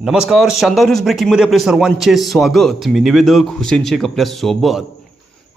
नमस्कार शानदार न्यूज ब्रेकिंगमध्ये आपले सर्वांचे स्वागत. मी निवेदक हुसेन शेख आपल्यासोबत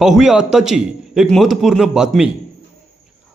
पाहूया आत्ताची एक महत्त्वपूर्ण बातमी.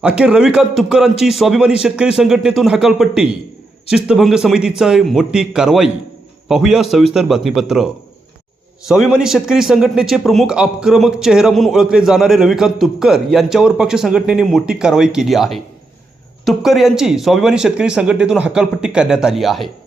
अखेर रविकांत तुपकरांची स्वाभिमानी शेतकरी संघटनेतून हकालपट्टी. शिस्तभंग समितीचा मोठी कारवाई. पाहूया सविस्तर बातमीपत्र. स्वाभिमानी शेतकरी संघटनेचे प्रमुख आक्रमक चेहरा म्हणून ओळखले जाणारे रविकांत तुपकर यांच्यावर पक्ष संघटनेने मोठी कारवाई केली आहे. तुपकर यांची स्वाभिमानी शेतकरी संघटनेतून हकालपट्टी करण्यात आली आहे.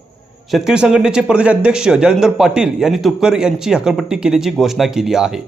शेतकरी संघटनेचे प्रदेशाध्यक्ष जयेंद्र पाटील यांनी तुपकर यांची हकलपट्टी केल्याची घोषणा केली आहे.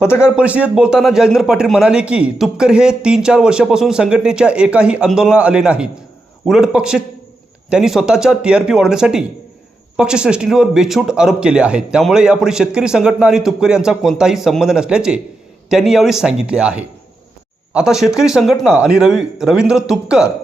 पत्रकार परिषदेत बोलताना जयेंद्र पाटील म्हणाले की तुपकर हे तीन चार वर्षापासून संघटनेच्या एकाही आंदोलनात आले नाहीत. उलट पक्ष त्यांनी स्वतःच्या टी आर पी वाढवण्यासाठी पक्षश्रेष्ठींवर बेछूट आरोप केले आहेत. त्यामुळे यापुढे शेतकरी संघटना आणि तुपकर यांचा कोणताही संबंध नसल्याचे त्यांनी यावेळी सांगितले आहे. आता शेतकरी संघटना आणि रवी रवींद्र तुपकर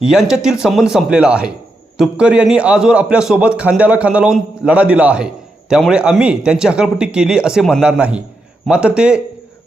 यांच्यातील संबंध संपलेला आहे. तुपकर यांनी आजवर आपल्यासोबत खांद्याला खांदा लावून लढा दिला आहे. त्यामुळे आम्ही त्यांची हकालपट्टी केली असे म्हणणार नाही. मात्र ते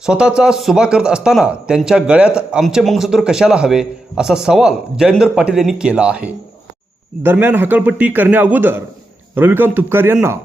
स्वतःचा सुभा करत असताना त्यांच्या गळ्यात आमचे मंगसूत्र कशाला हवे असा सवाल जयेंद्र पाटील यांनी केला आहे. दरम्यान हकालपट्टी करण्याअगोदर रविकांत तुपकर यांना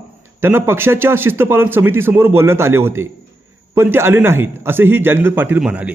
त्यांना पक्षाच्या शिस्तपालन समितीसमोर बोलण्यात आले होते. पण ते आले नाहीत असेही जालिंदर पाटील म्हणाले.